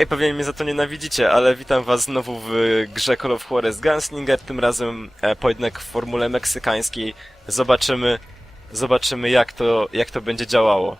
Hej, pewnie mnie za to nienawidzicie, ale witam was znowu w grze Call of Juarez Gunslinger, tym razem e, pojedynek w formule meksykańskiej. Zobaczymy, zobaczymy jak to, jak to będzie działało.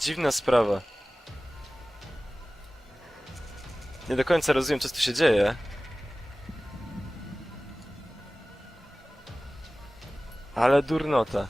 Dziwna sprawa. Nie do końca rozumiem, co tu się dzieje. Ale durnota.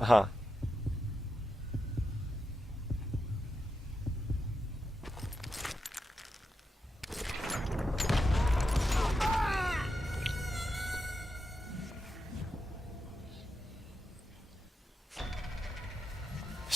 Aha.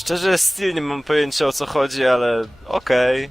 Szczerze, styl nie mam pojęcia o co chodzi, ale okej.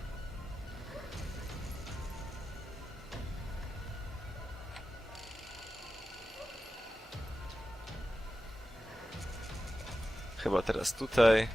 Chyba teraz tutaj.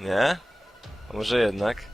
Nie? Może jednak?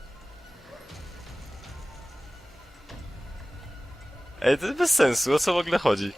Ej, to jest bez sensu, o co w ogóle chodzi?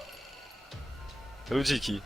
Ludziki.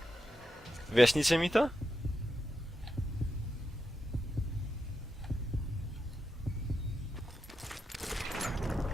Wyjaśnicie mi to?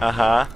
Aha.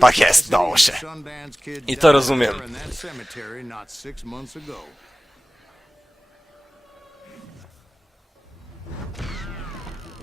Tak jest, dało się. I to rozumiem.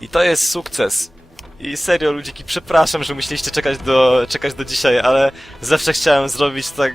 I to jest sukces. I serio, ludziki, przepraszam, że musieliście czekać do, czekać do dzisiaj, ale zawsze chciałem zrobić tak,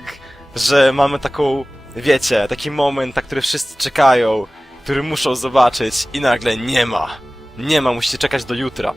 że mamy taką, wiecie, taki moment, na który wszyscy czekają, który muszą zobaczyć i nagle nie ma. Nie ma, musicie czekać do jutra.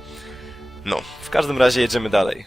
No, w każdym razie jedziemy dalej.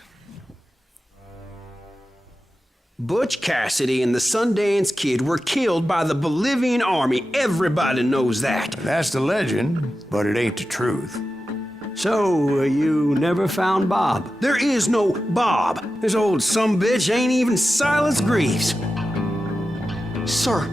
Butch Cassidy and the Sundance Kid were killed by the Bolivian army. Everybody knows that. That's the legend, but it ain't the truth. So, uh, you never found Bob? There is no Bob. This old some bitch ain't even Silas Greaves. Sir,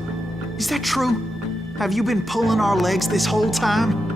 is that true? Have you been pulling our legs this whole time?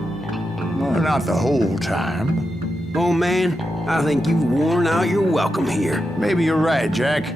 Well, not the whole time. Oh man, I think you've worn out your welcome here. Maybe you're right, Jack.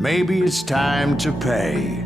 Maybe it's time to pay.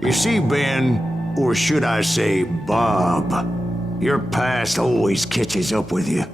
You see, Ben, or should I say Bob, your past always catches up with you.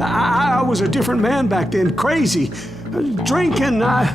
I, I was a different man back then, crazy. Drinking, I,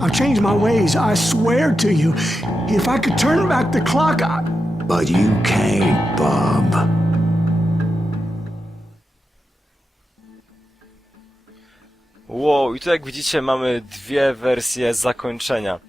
I've changed my ways, I swear to you. If I could turn back the clock, I... But you can't, Bob. Wow, i tu jak widzicie mamy dwie wersje zakończenia.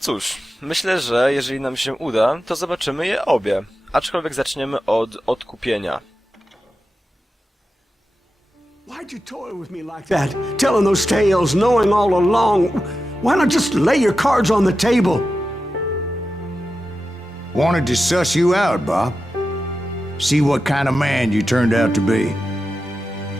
Cóż, myślę, że jeżeli nam się uda, to zobaczymy je obie. Aczkolwiek zaczniemy od odkupienia. Why'd you toy with me like that? Telling those tales, knowing all along. Why not just lay your cards on the table? Wanted to suss you out, Bob. See what kind of man you turned out to be.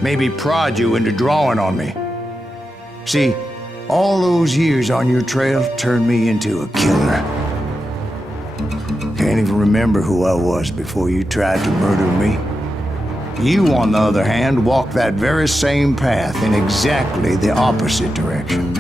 Maybe prod you into drawing on me. See, all those years on your trail turned me into a killer. Can't even remember who I was before you tried to murder me. You, on the other hand, walked that very same path in exactly the opposite direction.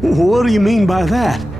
What do you mean by that?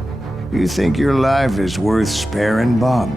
You think your life is worth sparing, Bob?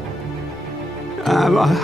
I, I,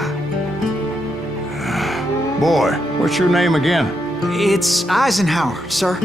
Boy, what's your name again? It's Eisenhower, sir.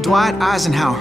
Dwight Eisenhower.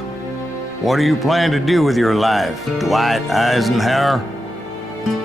What do you plan to do with your life, Dwight Eisenhower?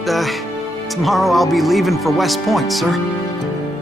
Uh, tomorrow I'll be leaving for West Point, sir.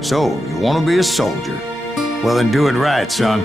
So, you want to be a soldier? Well, then do it right, son.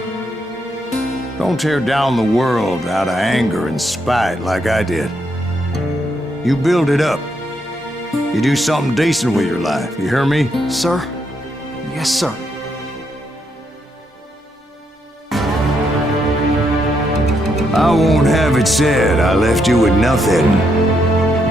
Don't tear down the world out of anger and spite like I did. You build it up. You do something decent with your life, you hear me? Sir? Yes, sir. I won't have it said I left you with nothing,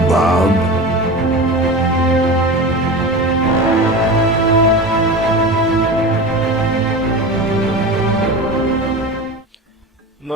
Bob.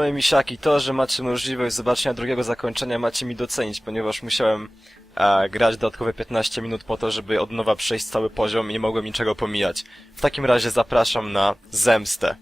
I misiaki, to, że macie możliwość zobaczenia drugiego zakończenia macie mi docenić, ponieważ musiałem e, grać dodatkowe 15 minut po to, żeby od nowa przejść cały poziom i nie mogłem niczego pomijać. W takim razie zapraszam na zemstę.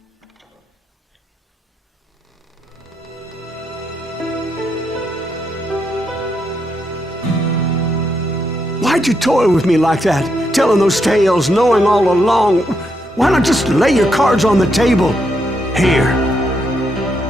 Why'd you toy with me like that? Telling those tales, knowing all along. Why not just lay your cards on the table? Here.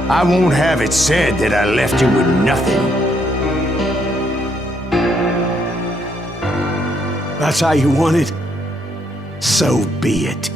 I won't have it said that I left you with nothing. That's how you want it? So be it.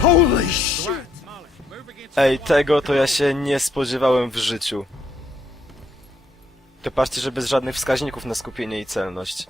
Holy shit! Ej, tego to ja się nie spodziewałem w życiu. To patrzcie, że bez żadnych wskaźników na skupienie i celność.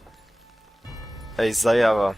Ej, zajawa.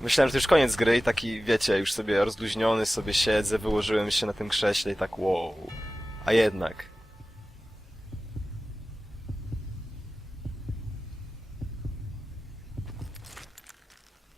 Myślałem, że to już koniec gry i taki, wiecie, już sobie rozluźniony sobie siedzę, wyłożyłem się na tym krześle i tak wow. A jednak.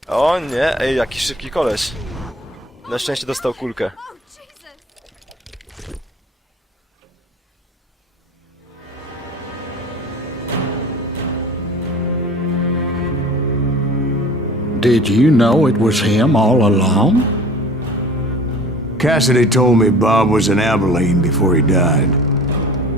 O nie, ej, jaki szybki koleś. Na szczęście dostał kulkę. Did you know it was him all along? Cassidy told me Bob was in Abilene before he died.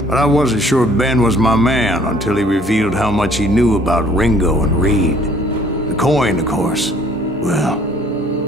But I wasn't sure Ben was my man until he revealed how much he knew about Ringo and Reed. The coin, of course. Well,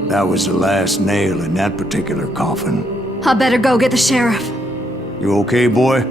that was the last nail in that particular coffin. I better go get the sheriff. You okay, boy?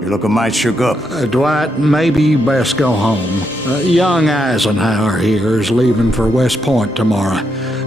You're looking mighty shook up. Uh, Dwight, maybe you best go home. Uh, young Eisenhower here is leaving for West Point tomorrow.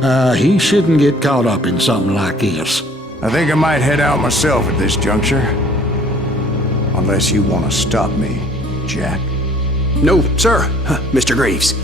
Uh, he shouldn't get caught up in something like this. I think I might head out myself at this juncture. Unless you want to stop me, Jack. No, sir, Huh, Mr. Greaves.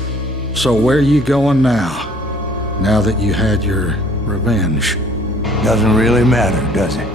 So where you going now? Now that you had your revenge. Doesn't really matter, does it?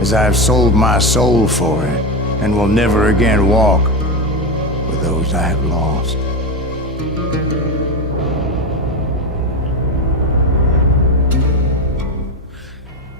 As I've sold my soul for it, and will never again walk with those I have lost.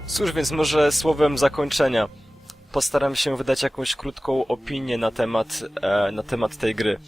Cóż, więc może słowem zakończenia postaram się wydać jakąś krótką opinię na temat, e, na temat tej gry.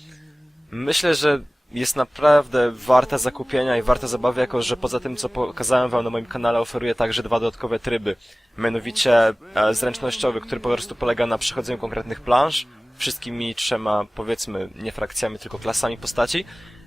Myślę, że jest naprawdę warta zakupienia i warta zabawy, jako że poza tym, co pokazałem wam na moim kanale, oferuję także dwa dodatkowe tryby. Mianowicie e, zręcznościowy, który po prostu polega na przechodzeniu konkretnych planż, wszystkimi trzema, powiedzmy, nie frakcjami, tylko klasami postaci,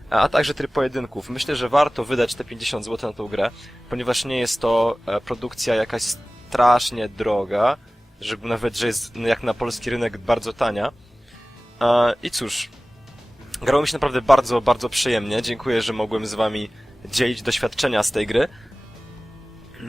a także tryb pojedynków. Myślę, że warto wydać te 50 zł na tą grę, ponieważ nie jest to e, produkcja jakaś strasznie droga, żeby nawet, że jest no, jak na polski rynek bardzo tania. E, I cóż, grało mi się naprawdę bardzo, bardzo przyjemnie. Dziękuję, że mogłem z wami dzielić doświadczenia z tej gry.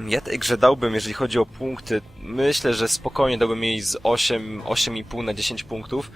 Ja tej grze dałbym, jeżeli chodzi o punkty, myślę, że spokojnie dałbym jej z 8, 8,5 na 10 punktów.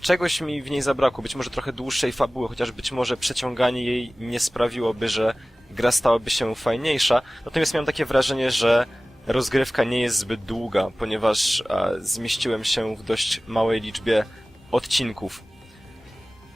Czegoś mi w niej zabrakło, być może trochę dłuższej fabuły, chociaż być może przeciąganie jej nie sprawiłoby, że gra stałaby się fajniejsza. Natomiast miałem takie wrażenie, że rozgrywka nie jest zbyt długa, ponieważ e, zmieściłem się w dość małej liczbie odcinków.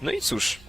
No i cóż,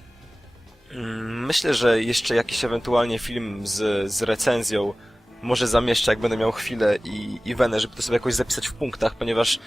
mm, myślę, że jeszcze jakiś ewentualnie film z, z recenzją może zamieszczę, jak będę miał chwilę i, i wenę, żeby to sobie jakoś zapisać w punktach, ponieważ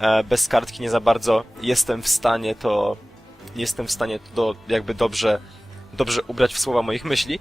e, bez kartki nie za bardzo jestem w stanie to nie jestem w stanie to do, jakby dobrze dobrze ubrać w słowa moich myśli.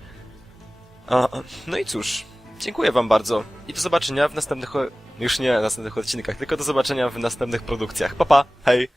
A, no i cóż, dziękuję wam bardzo i do zobaczenia w następnych już nie w następnych odcinkach, tylko do zobaczenia w następnych produkcjach. Pa pa, hej!